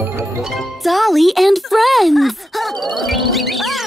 Dolly and friends!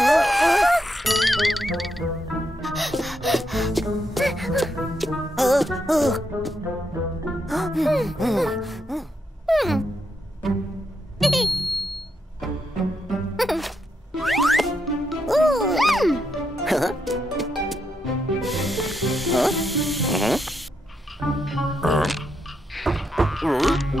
Ha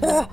ha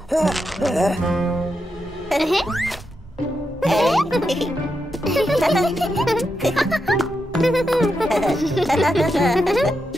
ha ha!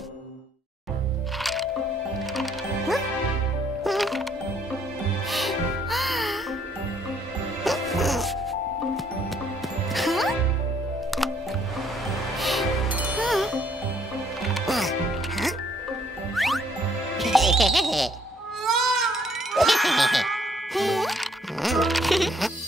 Mm-hmm.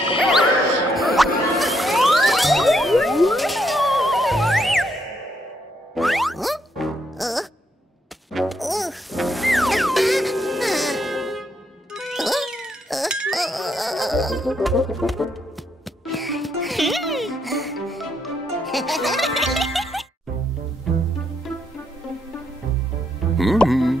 Hmm.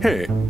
Hey.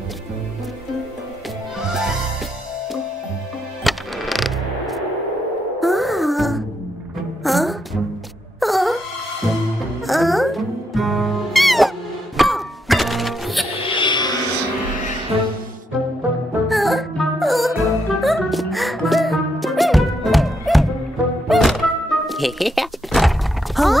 huh?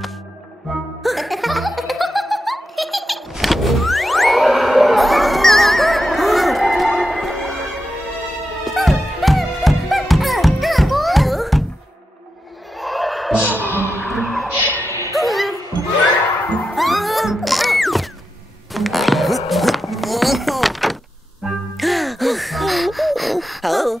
Oh.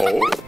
Oh.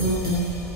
うん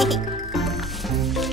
あまあ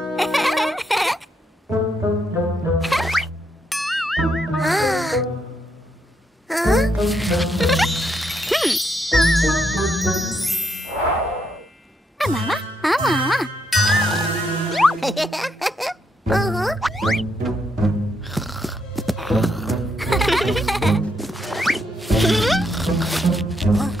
Come on.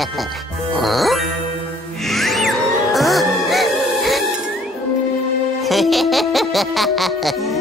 嗯嗯嘿嘿嘿嘿嘿嘿嘿嘿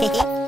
Hehehe